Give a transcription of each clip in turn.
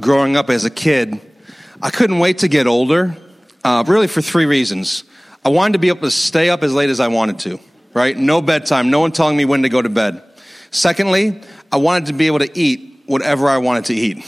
growing up as a kid, I couldn't wait to get older, uh, really for three reasons. I wanted to be able to stay up as late as I wanted to, right? No bedtime, no one telling me when to go to bed. Secondly, I wanted to be able to eat whatever I wanted to eat.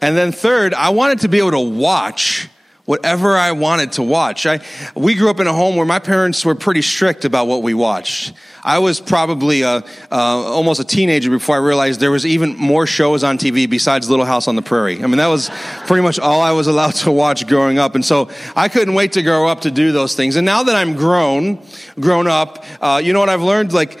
And then third, I wanted to be able to watch whatever I wanted to watch. I, we grew up in a home where my parents were pretty strict about what we watched. I was probably a, uh, almost a teenager before I realized there was even more shows on TV besides Little House on the Prairie. I mean, that was pretty much all I was allowed to watch growing up. And so I couldn't wait to grow up to do those things. And now that I'm grown, grown up, uh, you know what I've learned? Like,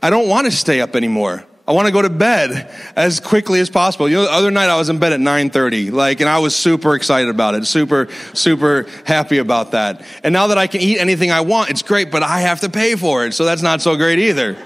I don't want to stay up anymore. I want to go to bed as quickly as possible. You know, the other night I was in bed at 9:30, like, and I was super excited about it, super, super happy about that. And now that I can eat anything I want, it's great, but I have to pay for it, so that's not so great either.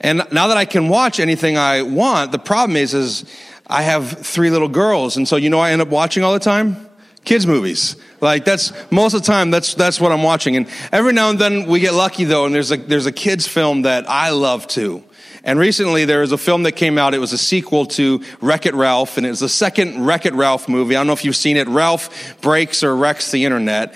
And now that I can watch anything I want, the problem is, is I have three little girls, and so you know I end up watching all the time kids movies. Like that's most of the time that's that's what I'm watching. And every now and then we get lucky though, and there's a there's a kids film that I love too. And recently there was a film that came out. It was a sequel to Wreck It Ralph, and it was the second Wreck It Ralph movie. I don't know if you've seen it. Ralph breaks or wrecks the internet,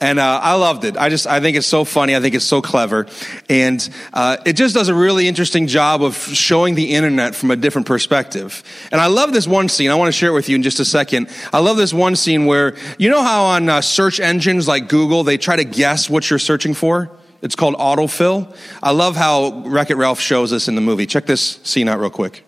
and uh, I loved it. I just I think it's so funny. I think it's so clever, and uh, it just does a really interesting job of showing the internet from a different perspective. And I love this one scene. I want to share it with you in just a second. I love this one scene where you know how on uh, search engines like Google they try to guess what you're searching for. It's called autofill. I love how Wreck It Ralph shows us in the movie. Check this scene out real quick.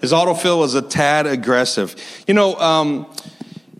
His autofill was a tad aggressive. You know, um,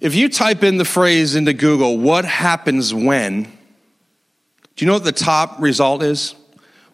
if you type in the phrase into Google, what happens when? Do you know what the top result is?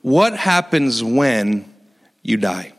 What happens when you die?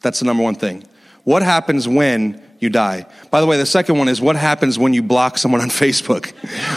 That's the number one thing. What happens when you die? By the way, the second one is what happens when you block someone on Facebook?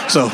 So,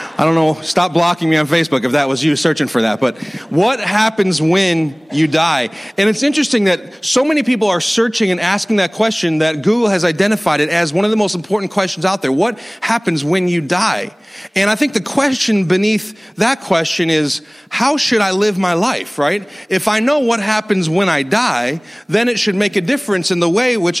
I don't know, stop blocking me on Facebook if that was you searching for that. But what happens when you die? And it's interesting that so many people are searching and asking that question that Google has identified it as one of the most important questions out there. What happens when you die? And I think the question beneath that question is, how should I live my life, right? If I know what happens when I die, then it should make a difference in the way which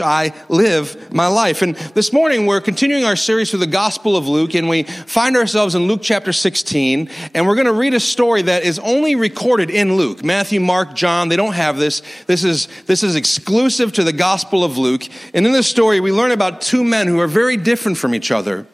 I live my life. And this morning we're continuing our series through the Gospel of Luke, and we find ourselves in Luke chapter 16, and we're going to read a story that is only recorded in Luke. Matthew, Mark, John, they don't have this. This is, this is exclusive to the Gospel of Luke. And in this story, we learn about two men who are very different from each other.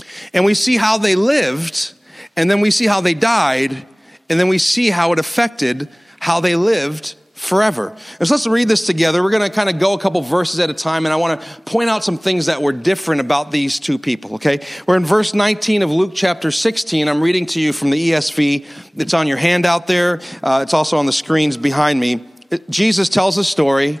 And we see how they lived, and then we see how they died, and then we see how it affected how they lived forever. And so let's read this together. We're going to kind of go a couple verses at a time, and I want to point out some things that were different about these two people, okay? We're in verse 19 of Luke chapter 16. I'm reading to you from the ESV. It's on your handout there, uh, it's also on the screens behind me. It, Jesus tells a story,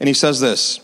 and he says this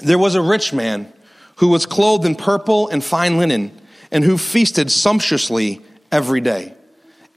There was a rich man who was clothed in purple and fine linen, and who feasted sumptuously every day.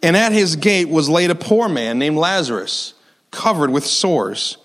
And at his gate was laid a poor man named Lazarus covered with sores,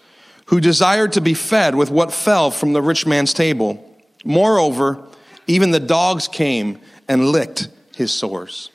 who desired to be fed with what fell from the rich man's table. Moreover, even the dogs came and licked his sores.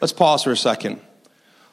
Let's pause for a second.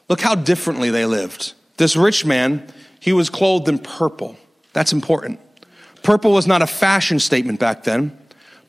Look how differently they lived. This rich man, he was clothed in purple. That's important. Purple was not a fashion statement back then,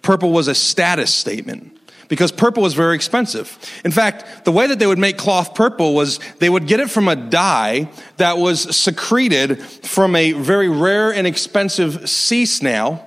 purple was a status statement because purple was very expensive. In fact, the way that they would make cloth purple was they would get it from a dye that was secreted from a very rare and expensive sea snail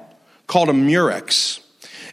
called a murex.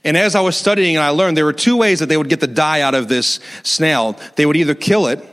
And as I was studying and I learned there were two ways that they would get the dye out of this snail. They would either kill it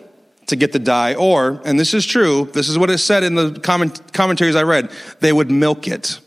to get the dye or, and this is true, this is what it said in the comment, commentaries I read, they would milk it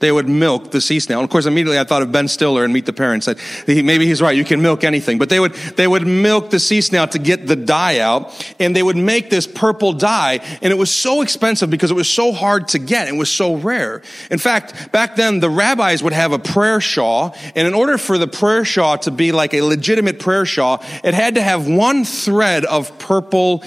they would milk the sea snail. And of course, immediately I thought of Ben Stiller and Meet the Parents. That maybe he's right. You can milk anything. But they would, they would milk the sea snail to get the dye out. And they would make this purple dye. And it was so expensive because it was so hard to get. It was so rare. In fact, back then, the rabbis would have a prayer shawl. And in order for the prayer shawl to be like a legitimate prayer shawl, it had to have one thread of purple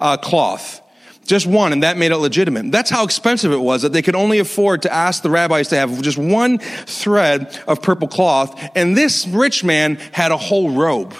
uh, cloth. Just one, and that made it legitimate. That's how expensive it was that they could only afford to ask the rabbis to have just one thread of purple cloth. And this rich man had a whole robe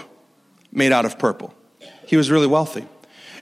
made out of purple. He was really wealthy.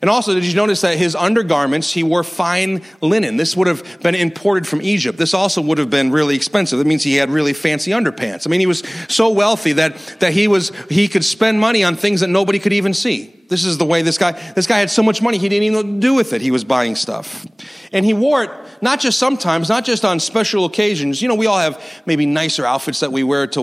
And also, did you notice that his undergarments, he wore fine linen? This would have been imported from Egypt. This also would have been really expensive. That means he had really fancy underpants. I mean, he was so wealthy that, that he was, he could spend money on things that nobody could even see. This is the way this guy, this guy had so much money, he didn't even know what to do with it. He was buying stuff. And he wore it not just sometimes, not just on special occasions. You know, we all have maybe nicer outfits that we wear to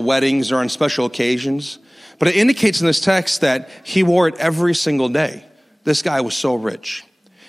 weddings or on special occasions. But it indicates in this text that he wore it every single day. This guy was so rich.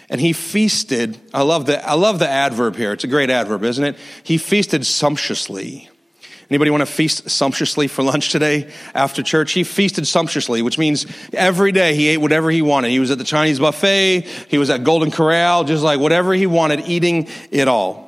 And he feasted, I love the, I love the adverb here. It's a great adverb, isn't it? He feasted sumptuously. Anybody want to feast sumptuously for lunch today after church? He feasted sumptuously, which means every day he ate whatever he wanted. He was at the Chinese buffet, he was at Golden Corral, just like whatever he wanted, eating it all.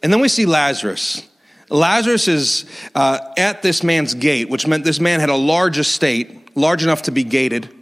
And then we see Lazarus. Lazarus is uh, at this man's gate, which meant this man had a large estate, large enough to be gated.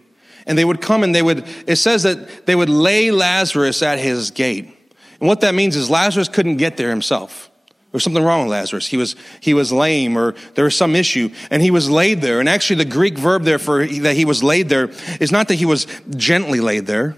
And they would come and they would, it says that they would lay Lazarus at his gate. And what that means is Lazarus couldn't get there himself. There was something wrong with Lazarus. He was, he was lame or there was some issue and he was laid there. And actually the Greek verb there for that he was laid there is not that he was gently laid there.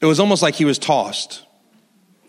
It was almost like he was tossed.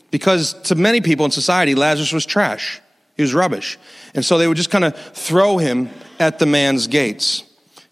Because to many people in society, Lazarus was trash. He was rubbish. And so they would just kind of throw him at the man's gates.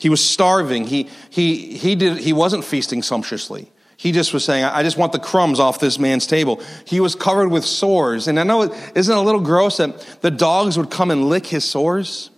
He was starving. He, he, he, did, he wasn't feasting sumptuously. He just was saying, I just want the crumbs off this man's table. He was covered with sores. And I know it isn't a little gross that the dogs would come and lick his sores.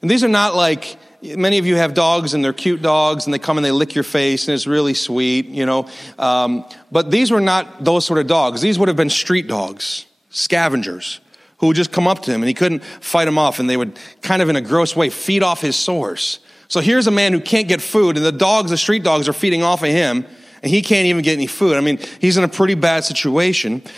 And these are not like, many of you have dogs and they're cute dogs and they come and they lick your face and it's really sweet, you know. Um, but these were not those sort of dogs. These would have been street dogs, scavengers who would just come up to him and he couldn't fight them off and they would kind of in a gross way feed off his sores. So here's a man who can't get food, and the dogs, the street dogs, are feeding off of him, and he can't even get any food. I mean, he's in a pretty bad situation.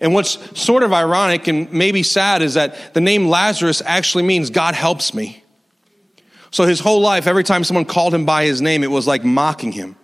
And what's sort of ironic and maybe sad is that the name Lazarus actually means God helps me. So his whole life, every time someone called him by his name, it was like mocking him.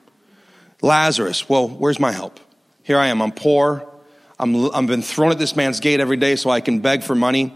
Lazarus, well, where's my help? Here I am. I'm poor. I'm, I've been thrown at this man's gate every day so I can beg for money.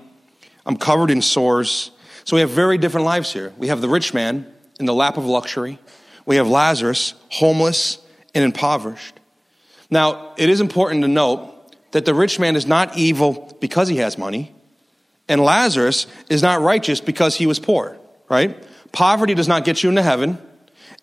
I'm covered in sores. So we have very different lives here. We have the rich man in the lap of luxury. We have Lazarus, homeless and impoverished. Now, it is important to note that the rich man is not evil because he has money, and Lazarus is not righteous because he was poor, right? Poverty does not get you into heaven,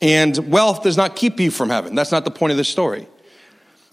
and wealth does not keep you from heaven. That's not the point of this story.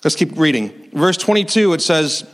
Let's keep reading. Verse 22, it says,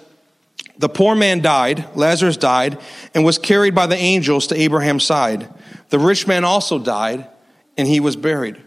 The poor man died, Lazarus died, and was carried by the angels to Abraham's side. The rich man also died and he was buried.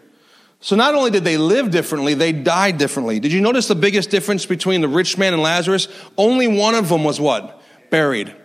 So not only did they live differently, they died differently. Did you notice the biggest difference between the rich man and Lazarus? Only one of them was what? Buried.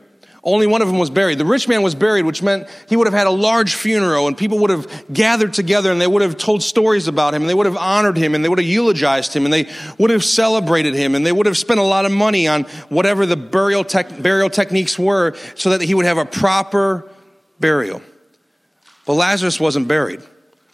Only one of them was buried. The rich man was buried, which meant he would have had a large funeral and people would have gathered together and they would have told stories about him and they would have honored him and they would have eulogized him and they would have celebrated him and they would have spent a lot of money on whatever the burial, tech, burial techniques were so that he would have a proper burial. But Lazarus wasn't buried.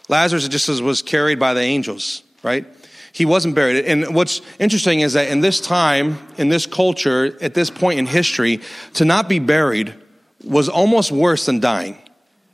Lazarus just was carried by the angels, right? He wasn't buried. And what's interesting is that in this time, in this culture, at this point in history, to not be buried was almost worse than dying.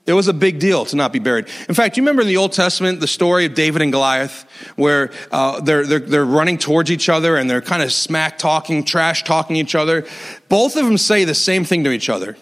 It was a big deal to not be buried. In fact, you remember in the Old Testament the story of David and Goliath, where uh, they're, they're, they're running towards each other and they're kind of smack talking, trash talking each other. Both of them say the same thing to each other.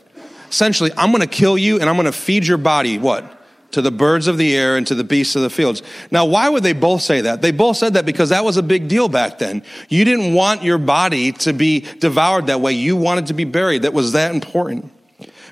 Essentially, I'm going to kill you and I'm going to feed your body what? To the birds of the air and to the beasts of the fields. Now, why would they both say that? They both said that because that was a big deal back then. You didn't want your body to be devoured that way. You wanted to be buried. That was that important.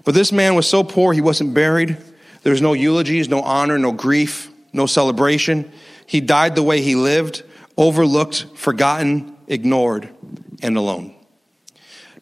But this man was so poor, he wasn't buried. There was no eulogies, no honor, no grief, no celebration. He died the way he lived, overlooked, forgotten, ignored, and alone.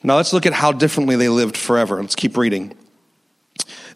Now let's look at how differently they lived forever. Let's keep reading.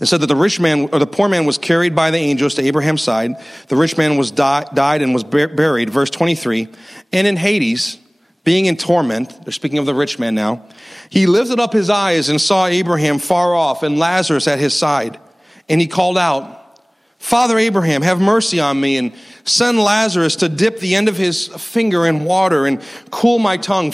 It said that the rich man or the poor man was carried by the angels to Abraham's side. The rich man was di- died and was buried. Verse 23. And in Hades, being in torment, they're speaking of the rich man now, he lifted up his eyes and saw Abraham far off and Lazarus at his side. And he called out, Father Abraham, have mercy on me and send Lazarus to dip the end of his finger in water and cool my tongue,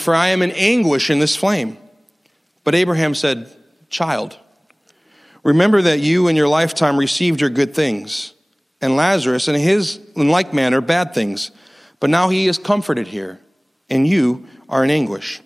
for I am in anguish in this flame. But Abraham said, Child, Remember that you in your lifetime received your good things, and Lazarus in his in like manner bad things. but now he is comforted here, and you are in anguish.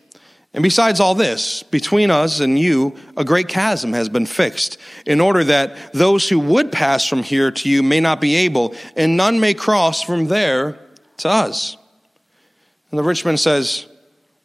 And besides all this, between us and you, a great chasm has been fixed, in order that those who would pass from here to you may not be able, and none may cross from there to us. And the rich man says,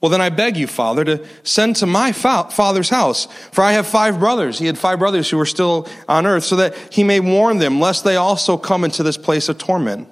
Well, then I beg you, Father, to send to my father's house, for I have five brothers. He had five brothers who were still on earth, so that he may warn them, lest they also come into this place of torment.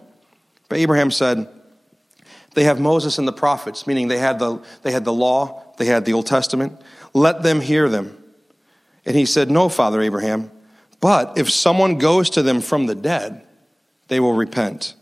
But Abraham said, They have Moses and the prophets, meaning they had the, they had the law they had the Old Testament. Let them hear them. And he said, No, Father Abraham, but if someone goes to them from the dead, they will repent.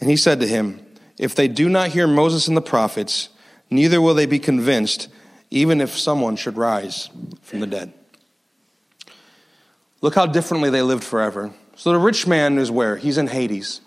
And he said to him, If they do not hear Moses and the prophets, neither will they be convinced, even if someone should rise from the dead. Look how differently they lived forever. So the rich man is where? He's in Hades.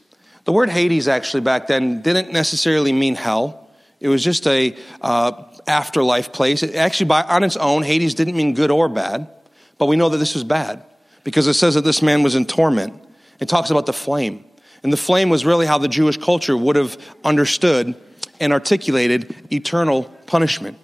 The word Hades actually back then didn't necessarily mean hell. It was just a uh, afterlife place. It actually, by, on its own, Hades didn't mean good or bad, but we know that this was bad because it says that this man was in torment. It talks about the flame. And the flame was really how the Jewish culture would have understood and articulated eternal punishment.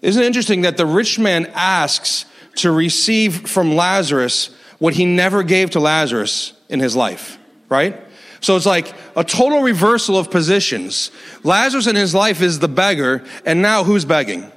Isn't it interesting that the rich man asks to receive from Lazarus what he never gave to Lazarus in his life, right? So it's like a total reversal of positions. Lazarus in his life is the beggar, and now who's begging?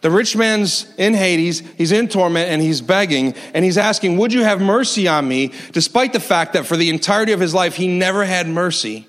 The rich man's in Hades, he's in torment, and he's begging, and he's asking, Would you have mercy on me? Despite the fact that for the entirety of his life, he never had mercy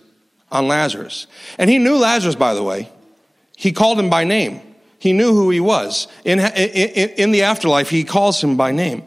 on Lazarus. And he knew Lazarus, by the way. He called him by name. He knew who he was. In, in, in the afterlife, he calls him by name.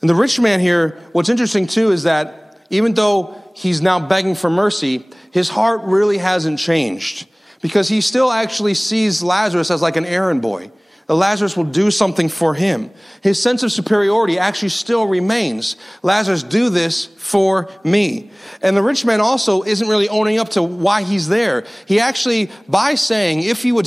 And the rich man here, what's interesting too is that even though he's now begging for mercy, his heart really hasn't changed because he still actually sees Lazarus as like an errand boy. The Lazarus will do something for him. His sense of superiority actually still remains. Lazarus, do this for me. And the rich man also isn't really owning up to why he's there. He actually, by saying, if he would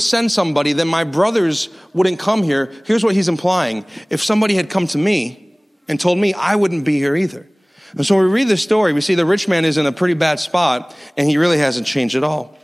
send somebody, then my brothers wouldn't come here. Here's what he's implying. If somebody had come to me and told me, I wouldn't be here either. And so when we read this story, we see the rich man is in a pretty bad spot and he really hasn't changed at all.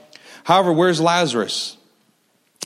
However, where's Lazarus?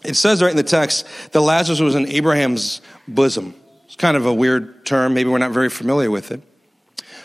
It says right in the text that Lazarus was in Abraham's bosom. It's kind of a weird term. Maybe we're not very familiar with it.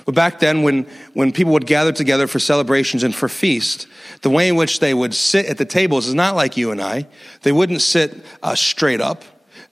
But back then, when, when people would gather together for celebrations and for feasts, the way in which they would sit at the tables is not like you and I. They wouldn't sit uh, straight up.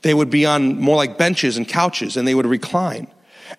They would be on more like benches and couches and they would recline.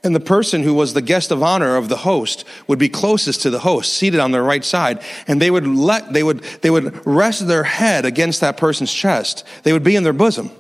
And the person who was the guest of honor of the host would be closest to the host, seated on their right side. And they would let, they would, they would rest their head against that person's chest. They would be in their bosom.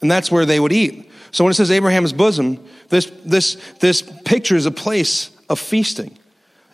And that's where they would eat. So when it says Abraham's bosom, this, this, this picture is a place of feasting.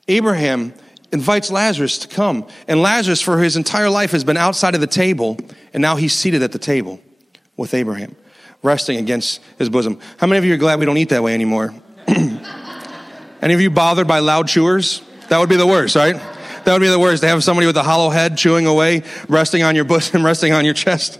Abraham invites Lazarus to come. And Lazarus, for his entire life, has been outside of the table. And now he's seated at the table with Abraham, resting against his bosom. How many of you are glad we don't eat that way anymore? Any of you bothered by loud chewers? That would be the worst, right? That would be the worst to have somebody with a hollow head chewing away, resting on your bosom, resting on your chest.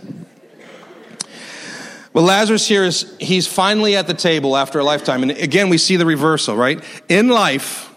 Well, Lazarus here is, he's finally at the table after a lifetime. And again, we see the reversal, right? In life,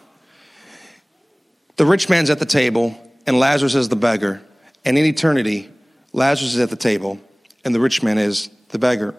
the rich man's at the table and Lazarus is the beggar. And in eternity, Lazarus is at the table and the rich man is the beggar.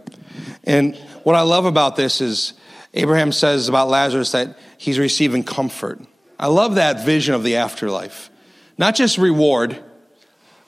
And what I love about this is Abraham says about Lazarus that he's receiving comfort. I love that vision of the afterlife. Not just reward,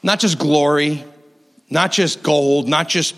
not just glory, not just gold, not just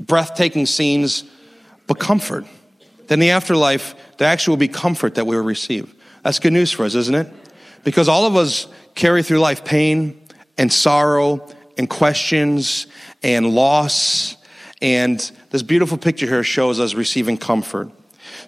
breathtaking scenes, but comfort. Then the afterlife, there actually will be comfort that we will receive. That's good news for us, isn't it? Because all of us carry through life pain and sorrow and questions and loss. And this beautiful picture here shows us receiving comfort.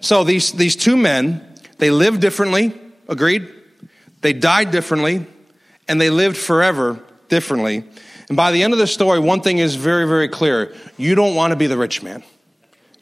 So these, these two men, they lived differently, agreed? They died differently, and they lived forever differently. And by the end of the story, one thing is very, very clear. You don't want to be the rich man.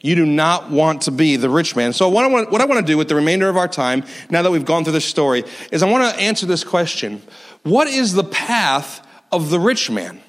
You do not want to be the rich man. So what I want, what I want to do with the remainder of our time, now that we've gone through this story, is I want to answer this question. What is the path of the rich man?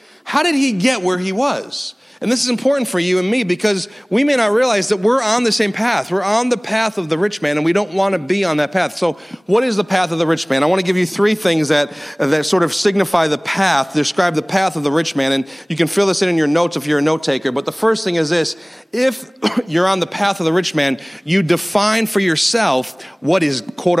How did he get where he was? And this is important for you and me because we may not realize that we're on the same path. We're on the path of the rich man and we don't want to be on that path. So what is the path of the rich man? I want to give you three things that, that sort of signify the path, describe the path of the rich man. And you can fill this in in your notes if you're a note taker. But the first thing is this. If you're on the path of the rich man, you define for yourself what is quote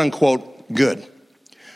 unquote good.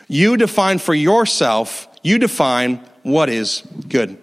You define for yourself, you define what is good.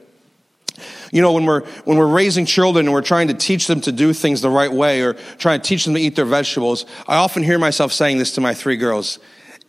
You know, when we're, when we're raising children and we're trying to teach them to do things the right way or trying to teach them to eat their vegetables, I often hear myself saying this to my three girls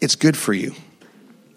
it's good for you.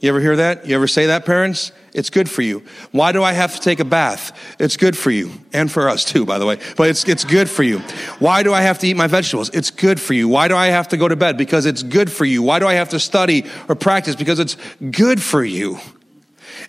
You ever hear that? You ever say that, parents? It's good for you. Why do I have to take a bath? It's good for you. And for us too, by the way. But it's, it's good for you. Why do I have to eat my vegetables? It's good for you. Why do I have to go to bed? Because it's good for you. Why do I have to study or practice? Because it's good for you.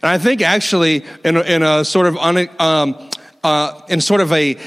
And I think actually, in in a sort of un, um, uh, in sort of a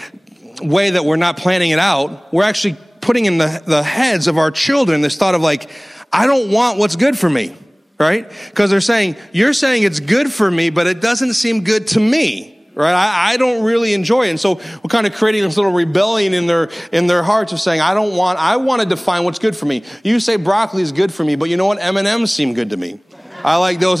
way that we're not planning it out, we're actually putting in the, the heads of our children this thought of like, I don't want what's good for me, right? Because they're saying, you're saying it's good for me, but it doesn't seem good to me right? I, I, don't really enjoy it. And so we're kind of creating this little rebellion in their in their hearts of saying i don't want i want to define what's good for me. You say broccoli is good for me but you know what? M&ms seem good to me. I like those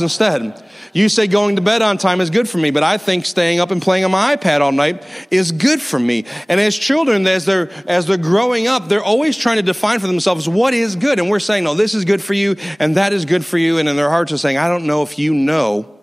instead you say going to bed on time is good for me, but I think staying up and playing on my iPad all night is good for me. And as children, as they're, as they're growing up, they're always trying to define for themselves what is good. And we're saying, no, this is good for you and that is good for you. And in their hearts are saying, I don't know if you know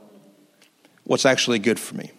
what's actually good for me.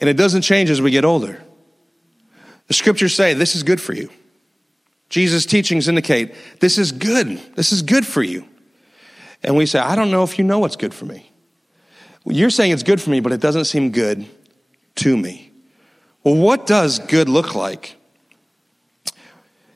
And it doesn't change as we get older. The scriptures say this is good for you. Jesus' teachings indicate this is good. This is good for you. And we say, I don't know if you know what's good for me. You're saying it's good for me, but it doesn't seem good to me. Well, what does good look like?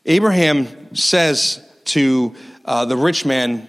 Abraham says to uh, the rich man,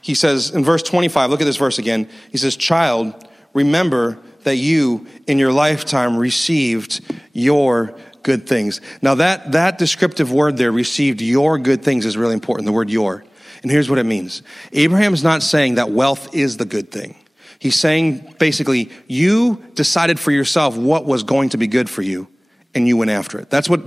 he says in verse 25, look at this verse again. He says, Child, remember that you in your lifetime received your good things. Now, that, that descriptive word there, received your good things, is really important, the word your. And here's what it means Abraham is not saying that wealth is the good thing. He's saying basically, you decided for yourself what was going to be good for you, and you went after it. That's what,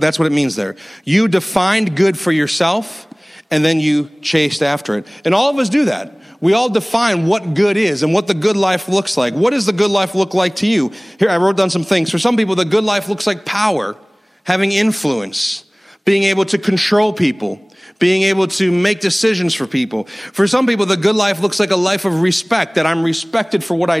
that's what it means there. You defined good for yourself, and then you chased after it. And all of us do that. We all define what good is and what the good life looks like. What does the good life look like to you? Here, I wrote down some things. For some people, the good life looks like power, having influence, being able to control people, being able to make decisions for people. For some people, the good life looks like a life of respect, that I'm respected for what I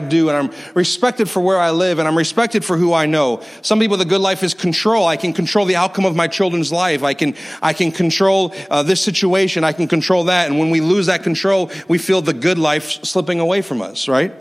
do, and I'm respected for where I live, and I'm respected for who I know. Some people, the good life is control. I can control the outcome of my children's life. I can, I can control uh, this situation. I can control that. And when we lose that control, we feel the good life slipping away from us, right?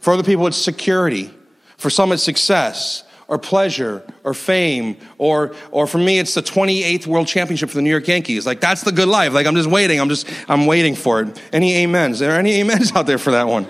For other people, it's security. For some, it's success or pleasure or fame or or for me it's the 28th world championship for the new york yankees. Like that's the good life. Like i'm just waiting. I'm just i'm waiting for it. Any amens? Are there any amens out there for that one?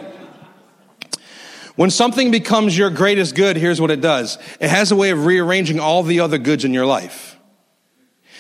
When something becomes your greatest good here's what it does. It has a way of rearranging all the other goods in your life.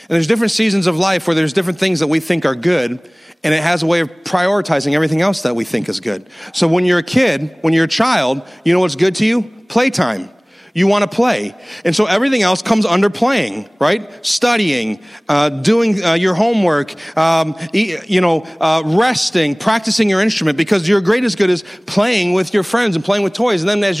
And there's different seasons of life where there's different things that we think are good and it has a way of prioritizing everything else that we think is good. So when you're a kid, when you're a child, you know what's good to you? Playtime. You want to play. And so everything else comes under playing, right? Studying, uh, doing uh, your homework, um, you know, uh, resting, practicing your instrument because your greatest good is playing with your friends and playing with toys. And then as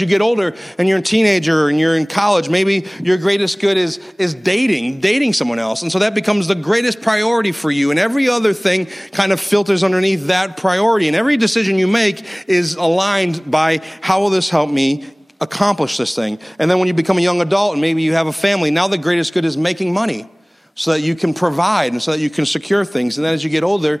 you get older and you're a teenager and you're in college, maybe your greatest good is, is dating, dating someone else. And so that becomes the greatest priority for you. And every other thing kind of filters underneath that priority. And every decision you make is aligned by how will this help me accomplish this thing. And then when you become a young adult and maybe you have a family, now the greatest good is making money so that you can provide and so that you can secure things. And then as you get older,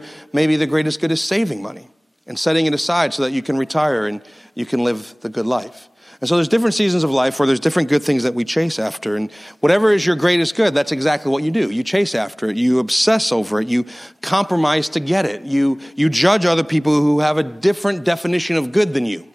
maybe the greatest good is saving money and setting it aside so that you can retire and you can live the good life. And so there's different seasons of life where there's different good things that we chase after. And whatever is your greatest good, that's exactly what you do. You chase after it. You obsess over it. You compromise to get it. You, you judge other people who have a different definition of good than you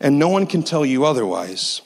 and no one can tell you otherwise.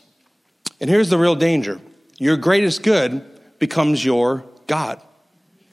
And here's the real danger your greatest good becomes your God.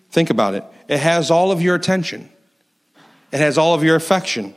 Think about it. It has all of your attention, it has all of your affection.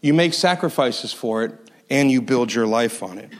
You make sacrifices for it, and you build your life on it.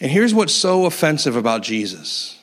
And here's what's so offensive about Jesus.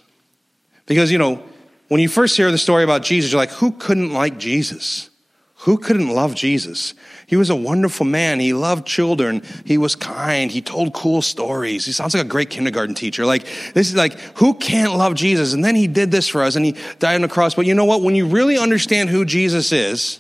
Because, you know, when you first hear the story about Jesus, you're like, who couldn't like Jesus? Who couldn't love Jesus? He was a wonderful man. He loved children. He was kind. He told cool stories. He sounds like a great kindergarten teacher. Like, this is like, who can't love Jesus? And then he did this for us and he died on the cross. But you know what? When you really understand who Jesus is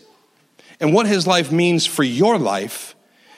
and what his life means for your life,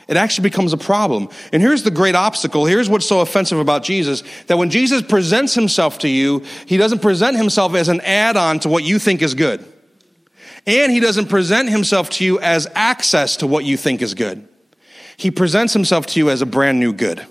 it actually becomes a problem. And here's the great obstacle. Here's what's so offensive about Jesus that when Jesus presents himself to you, he doesn't present himself as an add on to what you think is good. And he doesn't present himself to you as access to what you think is good. He presents himself to you as a brand new good.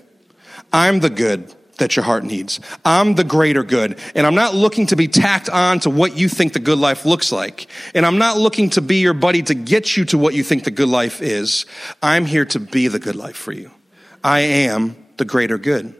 I'm the good that your heart needs. I'm the greater good. And I'm not looking to be tacked on to what you think the good life looks like. And I'm not looking to be your buddy to get you to what you think the good life is. I'm here to be the good life for you. I am the greater good.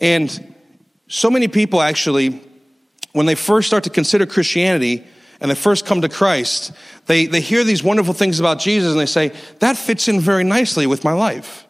And so many people actually, when they first start to consider Christianity, and they first come to Christ, they, they hear these wonderful things about Jesus and they say, that fits in very nicely with my life.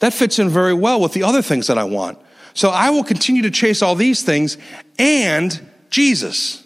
That fits in very well with the other things that I want. So I will continue to chase all these things and Jesus.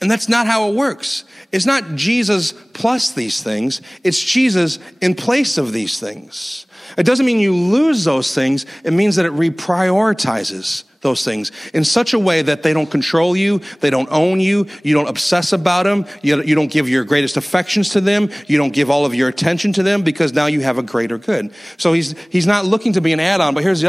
And that's not how it works. It's not Jesus plus these things, it's Jesus in place of these things. It doesn't mean you lose those things, it means that it reprioritizes those things in such a way that they don't control you, they don't own you, you don't obsess about them, you, you don't give your greatest affections to them, you don't give all of your attention to them because now you have a greater good. So he's, he's not looking to be an add on, but here's the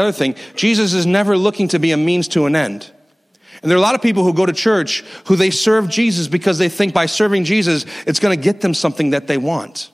other thing Jesus is never looking to be a means to an end. And there are a lot of people who go to church who they serve Jesus because they think by serving Jesus, it's going to get them something that they want.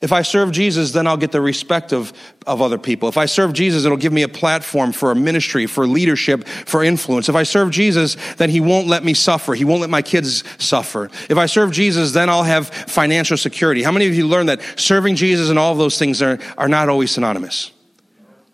If I serve Jesus, then I'll get the respect of, of other people. If I serve Jesus, it'll give me a platform for a ministry, for leadership, for influence. If I serve Jesus, then he won't let me suffer. He won't let my kids suffer. If I serve Jesus, then I'll have financial security. How many of you learned that serving Jesus and all of those things are, are not always synonymous?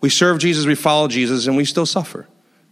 We serve Jesus, we follow Jesus, and we still suffer,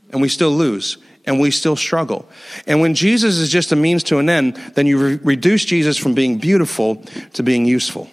and we still lose, and we still struggle. And when Jesus is just a means to an end, then you re- reduce Jesus from being beautiful to being useful.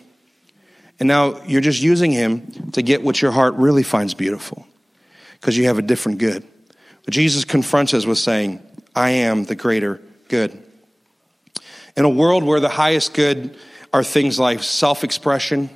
And now you're just using him to get what your heart really finds beautiful because you have a different good. But Jesus confronts us with saying, I am the greater good. In a world where the highest good are things like self expression,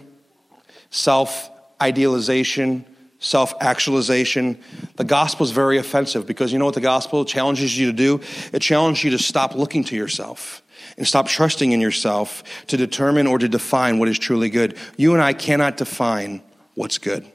self idealization, self actualization, the gospel is very offensive because you know what the gospel challenges you to do? It challenges you to stop looking to yourself and stop trusting in yourself to determine or to define what is truly good. You and I cannot define what's good.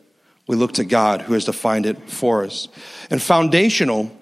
We look to God who has defined it for us. And foundational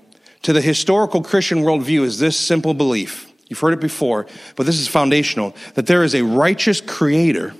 to the historical Christian worldview is this simple belief. You've heard it before, but this is foundational that there is a righteous creator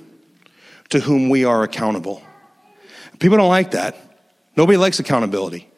to whom we are accountable. People don't like that. Nobody likes accountability.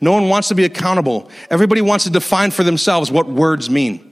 No one wants to be accountable. Everybody wants to define for themselves what words mean.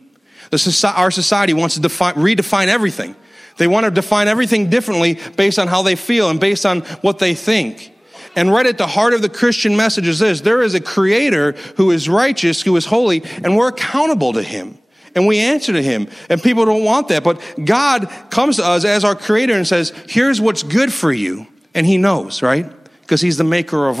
The, our society wants to define, redefine everything. They want to define everything differently based on how they feel and based on what they think. And right at the heart of the Christian message is this there is a creator who is righteous, who is holy, and we're accountable to him. And we answer to him. And people don't want that. But God comes to us as our creator and says, here's what's good for you. And he knows, right? Because he's the maker of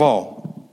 all.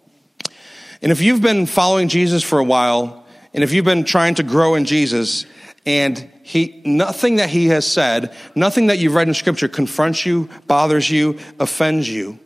And if you've been following Jesus for a while, and if you've been trying to grow in Jesus, and he nothing that he has said nothing that you've read in scripture confronts you bothers you offends you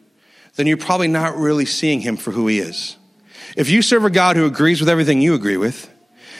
then you're probably not really seeing him for who he is. If you serve a god who agrees with everything you agree with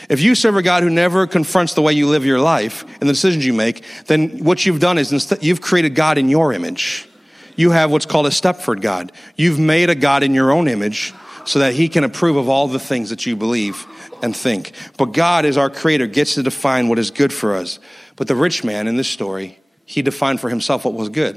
if you serve a god who never confronts the way you live your life and the decisions you make then what you've done is instead, you've created god in your image. You have what's called a stepford god. You've made a god in your own image so that he can approve of all the things that you believe and think. But God, as our creator, gets to define what is good for us. But the rich man in this story, he defined for himself what was good.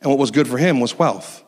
And what was good for him was wealth.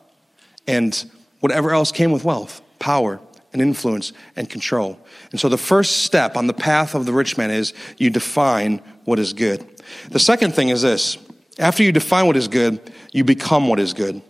And whatever else came with wealth power and influence and control. And so the first step on the path of the rich man is you define what is good. The second thing is this after you define what is good, you become what is good.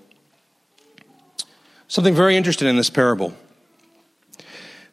Something very interesting in this parable.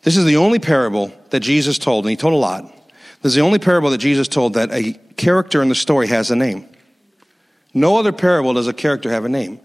This is the only parable that Jesus told, and he told a lot. This is the only parable that Jesus told that a character in the story has a name. No other parable does a character have a name.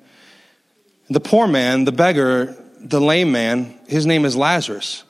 The poor man, the beggar, the lame man, his name is Lazarus.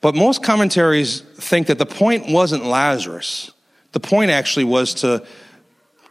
But most commentaries think that the point wasn't Lazarus. The point actually was to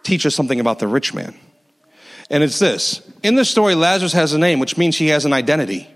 teach us something about the rich man. And it's this in the story, Lazarus has a name, which means he has an identity.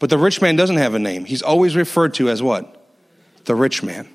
But the rich man doesn't have a name. He's always referred to as what? The rich man.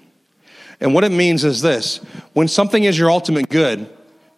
And what it means is this when something is your ultimate good,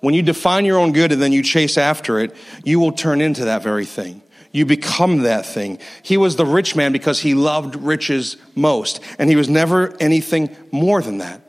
when you define your own good and then you chase after it, you will turn into that very thing. You become that thing. He was the rich man because he loved riches most, and he was never anything more than that.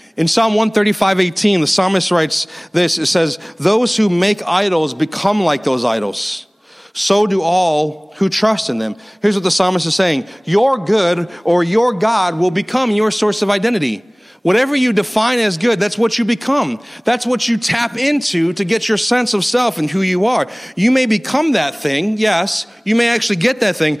In Psalm 135, 18, the psalmist writes this it says, Those who make idols become like those idols. So do all who trust in them. Here's what the psalmist is saying Your good or your God will become your source of identity. Whatever you define as good, that's what you become. That's what you tap into to get your sense of self and who you are. You may become that thing, yes. You may actually get that thing,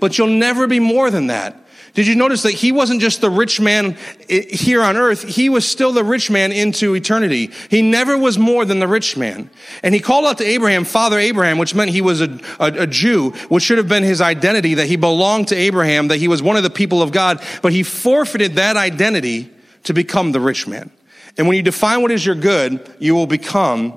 but you'll never be more than that. Did you notice that he wasn't just the rich man eh, here on earth? He was still the rich man into eternity. He never was more than the rich man. And he called out to Abraham, Father Abraham, which meant he was a, a, a Jew, which should have been his identity, that he belonged to Abraham, that he was one of the people of God. But he forfeited that identity to become the rich man. And when you define what is your good, you will become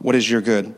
what is your good.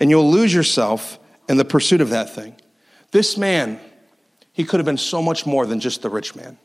And you'll lose yourself in the pursuit of that thing. This man, he could have been so much more than just the rich man.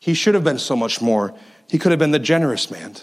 He should have been so much more. He could have been the generous man.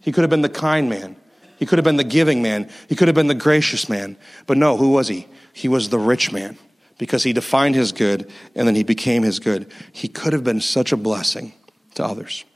He could have been the kind man. He could have been the giving man. He could have been the gracious man. But no, who was he? He was the rich man because he defined his good and then he became his good. He could have been such a blessing to others.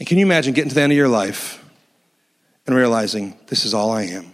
And can you imagine getting to the end of your life and realizing this is all I am?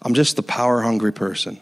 I'm just the power hungry person.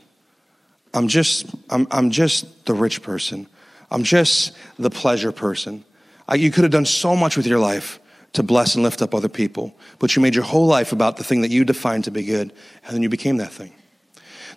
I'm just, I'm, I'm just the rich person. I'm just the pleasure person. I, you could have done so much with your life to bless and lift up other people, but you made your whole life about the thing that you defined to be good, and then you became that thing.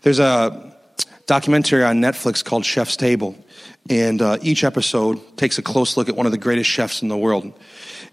There's a documentary on Netflix called Chef's Table, and uh, each episode takes a close look at one of the greatest chefs in the world.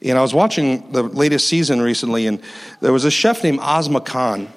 And I was watching the latest season recently, and there was a chef named Ozma Khan.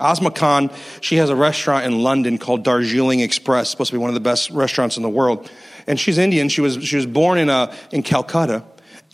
Asma Khan, she has a restaurant in London called Darjeeling Express, supposed to be one of the best restaurants in the world. And she's Indian. She was, she was born in, a, in Calcutta.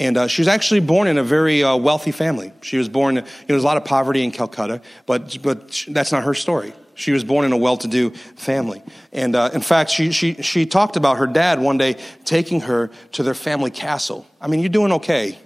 And uh, she was actually born in a very uh, wealthy family. She was born, you know, there was a lot of poverty in Calcutta, but, but that's not her story. She was born in a well to do family. And uh, in fact, she, she, she talked about her dad one day taking her to their family castle. I mean, you're doing okay.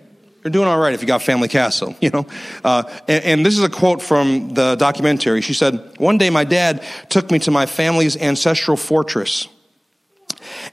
You're doing all right if you got family castle, you know. Uh, and, and, this is a quote from the documentary. She said, "One day, my dad took me to my family's ancestral fortress,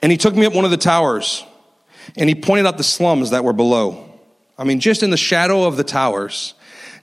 and he took me up one of the towers, and he pointed out the slums that were below. I mean, just in the shadow of the towers,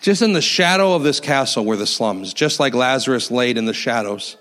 just in the shadow of this castle were the slums, just like Lazarus laid in the shadows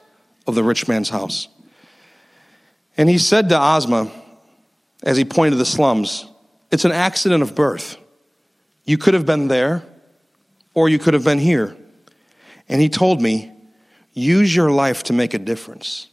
of the rich man's house. And he said to Ozma, as he pointed to the slums, "It's an accident of birth." You could have been there, or you could have been here. And he told me, use your life to make a difference.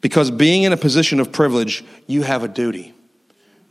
Because being in a position of privilege, you have a duty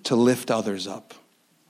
to lift others up.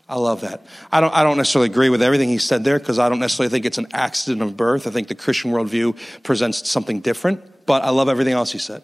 I love that. I don't, I don't necessarily agree with everything he said there because I don't necessarily think it's an accident of birth. I think the Christian worldview presents something different, but I love everything else he said.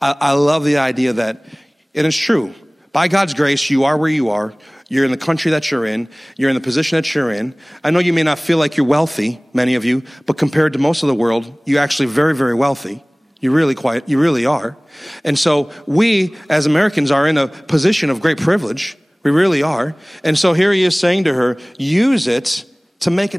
I, I love the idea that it is true. By God's grace, you are where you are. You're in the country that you're in. You're in the position that you're in. I know you may not feel like you're wealthy, many of you, but compared to most of the world, you're actually very, very wealthy. You really quite, you really are. And so we as Americans are in a position of great privilege. We really are. And so here he is saying to her, use it to make a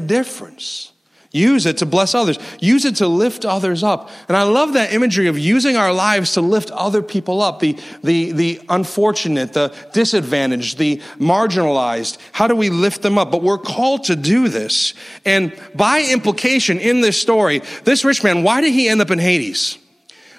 difference. Use it to bless others. Use it to lift others up. And I love that imagery of using our lives to lift other people up, the, the, the unfortunate, the disadvantaged, the marginalized. How do we lift them up? But we're called to do this. And by implication in this story, this rich man, why did he end up in Hades?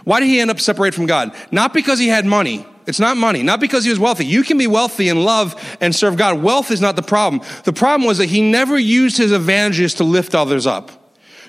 Why did he end up separated from God? Not because he had money. It's not money, not because he was wealthy. You can be wealthy and love and serve God. Wealth is not the problem. The problem was that he never used his advantages to lift others up.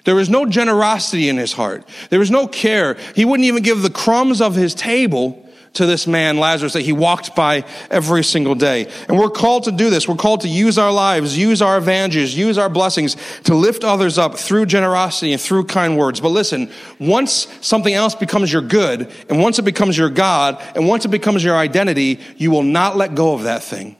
There was no generosity in his heart. There was no care. He wouldn't even give the crumbs of his table to this man, Lazarus, that he walked by every single day. And we're called to do this. We're called to use our lives, use our advantages, use our blessings to lift others up through generosity and through kind words. But listen, once something else becomes your good, and once it becomes your God, and once it becomes your identity, you will not let go of that thing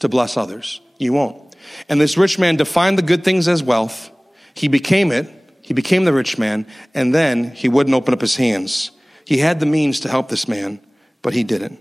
to bless others. You won't. And this rich man defined the good things as wealth. He became it. He became the rich man, and then he wouldn't open up his hands. He had the means to help this man but he didn't.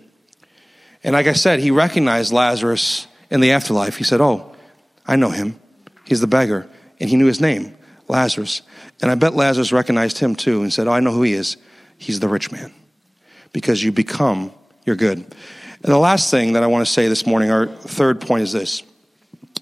And like I said, he recognized Lazarus in the afterlife. He said, Oh, I know him. He's the beggar. And he knew his name, Lazarus. And I bet Lazarus recognized him too and said, Oh, I know who he is. He's the rich man. Because you become your good. And the last thing that I want to say this morning, our third point is this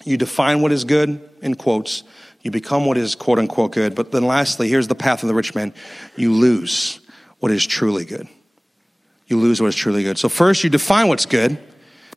you define what is good, in quotes, you become what is quote unquote good. But then lastly, here's the path of the rich man you lose what is truly good you lose what is truly good. So, first, you define what's good.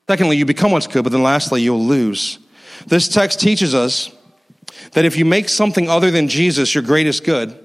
Secondly, you become what's good. But then, lastly, you'll lose. This text teaches us that if you make something other than Jesus your greatest good,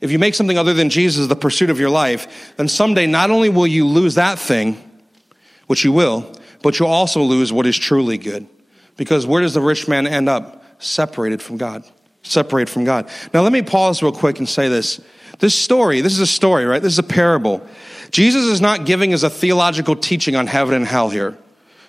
if you make something other than Jesus the pursuit of your life, then someday not only will you lose that thing, which you will, but you'll also lose what is truly good. Because where does the rich man end up? Separated from God. Separated from God. Now, let me pause real quick and say this. This story, this is a story, right? This is a parable. Jesus is not giving us a theological teaching on heaven and hell here.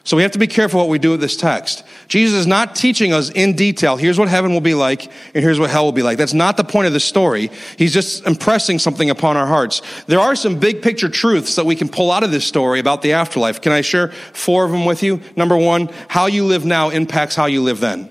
So we have to be careful what we do with this text. Jesus is not teaching us in detail, here's what heaven will be like, and here's what hell will be like. That's not the point of the story. He's just impressing something upon our hearts. There are some big picture truths that we can pull out of this story about the afterlife. Can I share four of them with you? Number one, how you live now impacts how you live then.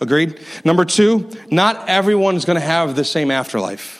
Agreed? Number two, not everyone is going to have the same afterlife.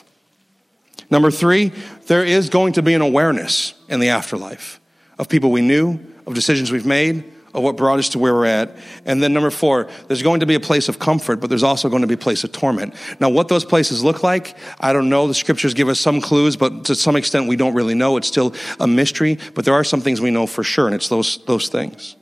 Number three, there is going to be an awareness in the afterlife of people we knew, of decisions we've made, of what brought us to where we're at. And then number four, there's going to be a place of comfort, but there's also going to be a place of torment. Now, what those places look like, I don't know. The scriptures give us some clues, but to some extent we don't really know. It's still a mystery, but there are some things we know for sure, and it's those, those things.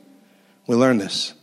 We learn this.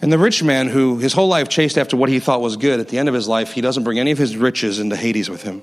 And the rich man who his whole life chased after what he thought was good, at the end of his life, he doesn't bring any of his riches into Hades with him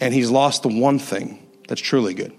and he's lost the one thing that's truly good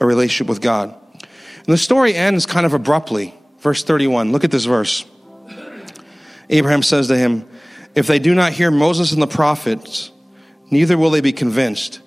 a relationship with God. And the story ends kind of abruptly. Verse 31, look at this verse. Abraham says to him, If they do not hear Moses and the prophets, neither will they be convinced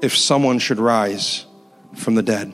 if someone should rise from the dead.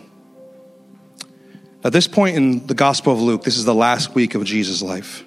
At this point in the Gospel of Luke, this is the last week of Jesus' life.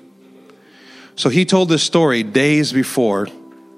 So he told this story days before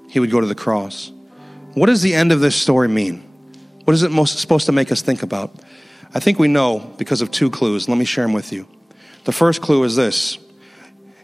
he would go to the cross. What does the end of this story mean? What is it most supposed to make us think about? I think we know because of two clues. Let me share them with you. The first clue is this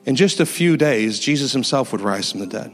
In just a few days, Jesus himself would rise from the dead.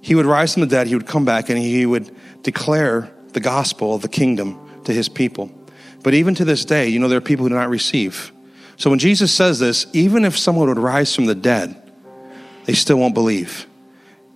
He would rise from the dead, he would come back, and he would declare the gospel of the kingdom to his people. But even to this day, you know, there are people who do not receive. So when Jesus says this, even if someone would rise from the dead, they still won't believe.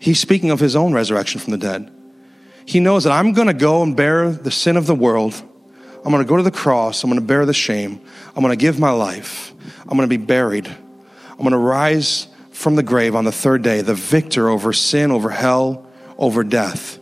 He's speaking of his own resurrection from the dead. He knows that I'm going to go and bear the sin of the world. I'm going to go to the cross. I'm going to bear the shame. I'm going to give my life. I'm going to be buried. I'm going to rise from the grave on the third day, the victor over sin, over hell, over death.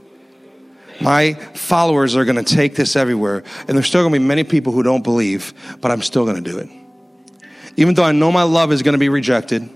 My followers are going to take this everywhere, and there's still going to be many people who don't believe, but I'm still going to do it. Even though I know my love is going to be rejected,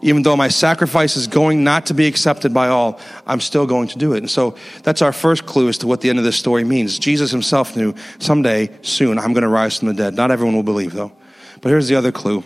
even though my sacrifice is going not to be accepted by all, I'm still going to do it. And so that's our first clue as to what the end of this story means. Jesus himself knew someday, soon, I'm going to rise from the dead. Not everyone will believe, though. But here's the other clue.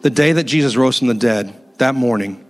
The day that Jesus rose from the dead, that morning,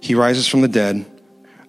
he rises from the dead.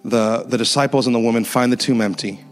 The, the disciples and the woman find the tomb empty.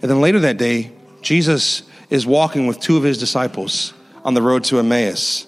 And then later that day, Jesus is walking with two of his disciples on the road to Emmaus.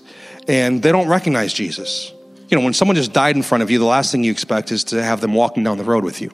And they don't recognize Jesus you know, when someone just died in front of you, the last thing you expect is to have them walking down the road with you.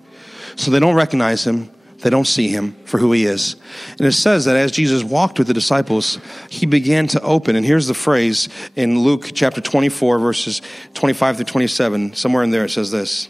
So they don't recognize him. They don't see him for who he is. And it says that as Jesus walked with the disciples, he began to open. And here's the phrase in Luke chapter 24, verses 25 through 27. Somewhere in there it says this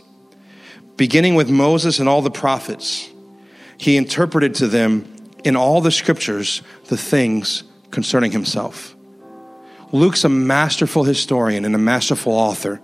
Beginning with Moses and all the prophets, he interpreted to them in all the scriptures the things concerning himself. Luke's a masterful historian and a masterful author,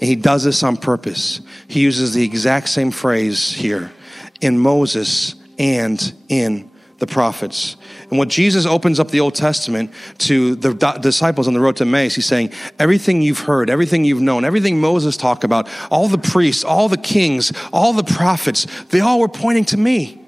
and he does this on purpose. He uses the exact same phrase here in Moses and in the prophets. And what Jesus opens up the Old Testament to the disciples on the road to Emmaus, he's saying, everything you've heard, everything you've known, everything Moses talked about, all the priests, all the kings, all the prophets, they all were pointing to me.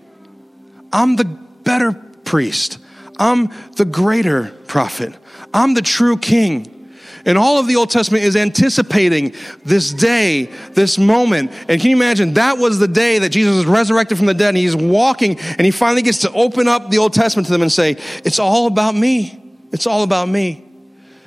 I'm the better priest. I'm the greater prophet. I'm the true king. And all of the Old Testament is anticipating this day, this moment. And can you imagine that was the day that Jesus was resurrected from the dead and he's walking and he finally gets to open up the Old Testament to them and say, It's all about me. It's all about me.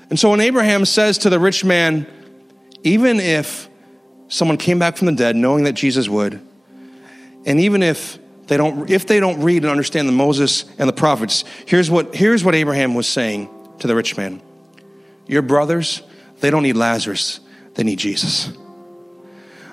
And so when Abraham says to the rich man, even if someone came back from the dead knowing that Jesus would, and even if they don't if they don't read and understand the Moses and the prophets, here's what here's what Abraham was saying to the rich man. Your brothers, they don't need Lazarus, they need Jesus.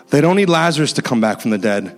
They don't need Lazarus to come back from the dead,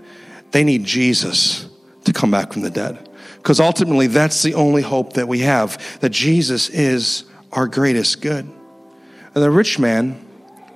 they need Jesus to come back from the dead. Because ultimately, that's the only hope that we have that Jesus is our greatest good. And the rich man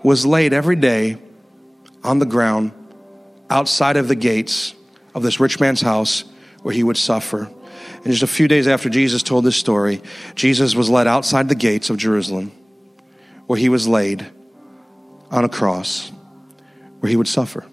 was laid every day on the ground outside of the gates of this rich man's house where he would suffer. And just a few days after Jesus told this story, Jesus was led outside the gates of Jerusalem where he was laid on a cross, where he would suffer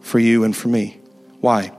for you and for me. Why?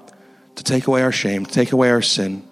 To take away our shame, to take away our sin,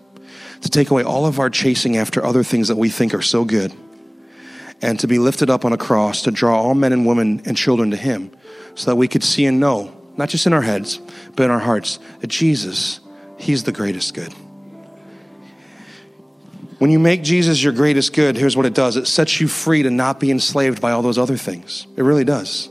to take away all of our chasing after other things that we think are so good, and to be lifted up on a cross to draw all men and women and children to him so that we could see and know, not just in our heads, but in our hearts, that Jesus, he's the greatest good. When you make Jesus your greatest good, here's what it does it sets you free to not be enslaved by all those other things. It really does.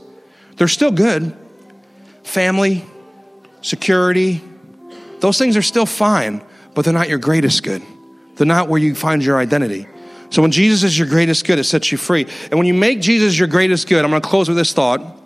They're still good. Family, security, those things are still fine, but they're not your greatest good. They're not where you find your identity. So when Jesus is your greatest good, it sets you free. And when you make Jesus your greatest good, I'm going to close with this thought.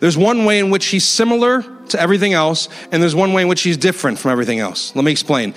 There's one way in which he's similar to everything else, and there's one way in which he's different from everything else. Let me explain.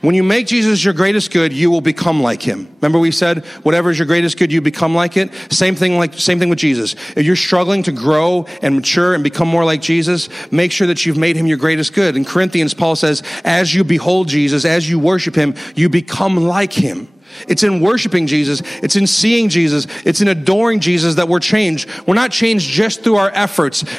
When you make Jesus your greatest good, you will become like him. Remember we said, whatever is your greatest good, you become like it? Same thing like, same thing with Jesus. If you're struggling to grow and mature and become more like Jesus, make sure that you've made him your greatest good. In Corinthians, Paul says, as you behold Jesus, as you worship him, you become like him. It's in worshiping Jesus. It's in seeing Jesus. It's in adoring Jesus that we're changed. We're not changed just through our efforts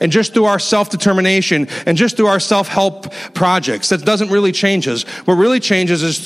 and just through our self determination and just through our self help projects. That doesn't really change us. What really changes is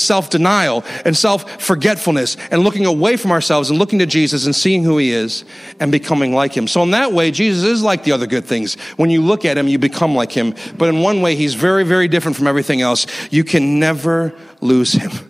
self denial and self forgetfulness and looking away from ourselves and looking to Jesus and seeing who he is and becoming like him. So, in that way, Jesus is like the other good things. When you look at him, you become like him. But in one way, he's very, very different from everything else. You can never lose him.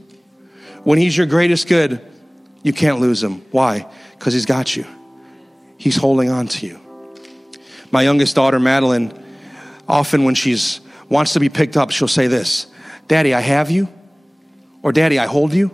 When He's your greatest good, you can't lose Him. Why? Because He's got you, He's holding on to you. My youngest daughter, Madeline, often when she's wants to be picked up, she'll say this Daddy, I have you, or Daddy, I hold you.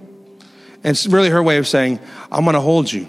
And it's really her way of saying, I'm going to hold you.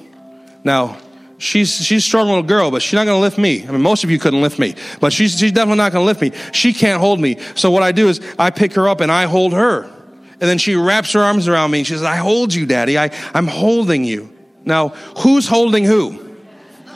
Now, she's she's a strong little girl, but she's not going to lift me. I mean, most of you couldn't lift me, but she's she's definitely not going to lift me. She can't hold me. So what I do is I pick her up and I hold her. And then she wraps her arms around me and she says, I hold you, Daddy. I, I'm holding you. Now, who's holding who?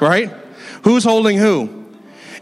Right? Who's holding who?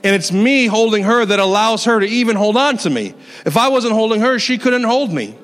And it's me holding her that allows her to even hold on to me. If I wasn't holding her, she couldn't hold me.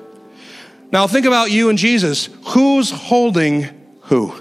Now, think about you and Jesus. Who's holding who?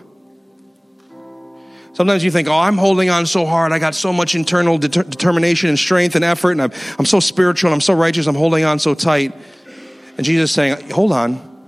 Sometimes you think, oh, I'm holding on so hard. I got so much internal de- determination and strength and effort, and I'm, I'm so spiritual and I'm so righteous. I'm holding on so tight. And Jesus is saying, Hold on,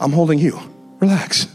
I'm holding you. Relax.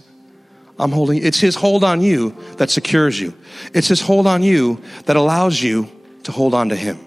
I'm holding it's his hold on you that secures you. It's his hold on you that allows you to hold on to him.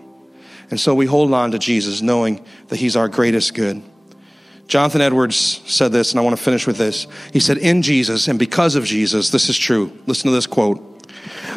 And so we hold on to Jesus knowing that he's our greatest good. Jonathan Edwards said this, and I want to finish with this. He said, In Jesus and because of Jesus, this is true. Listen to this quote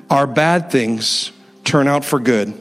Our bad things turn out for good,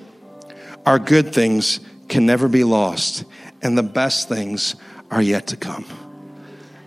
our good things can never be lost and the best things are yet to come.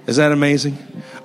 Is that amazing?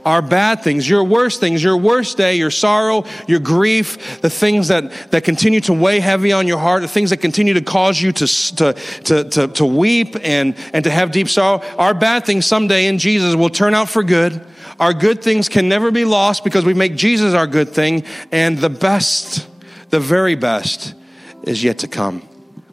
Our bad things, your worst things, your worst day, your sorrow, your grief, the things that, that continue to weigh heavy on your heart, the things that continue to cause you to, to, to, to, to weep and, and to have deep sorrow, our bad things someday in Jesus will turn out for good. Our good things can never be lost because we make Jesus our good thing, and the best, the very best, is yet to come.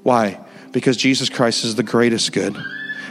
Why? Because Jesus Christ is the greatest good.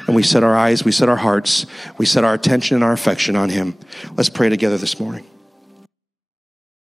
and we set our eyes, we set our hearts, we set our attention and our affection on Him. Let's pray together this morning.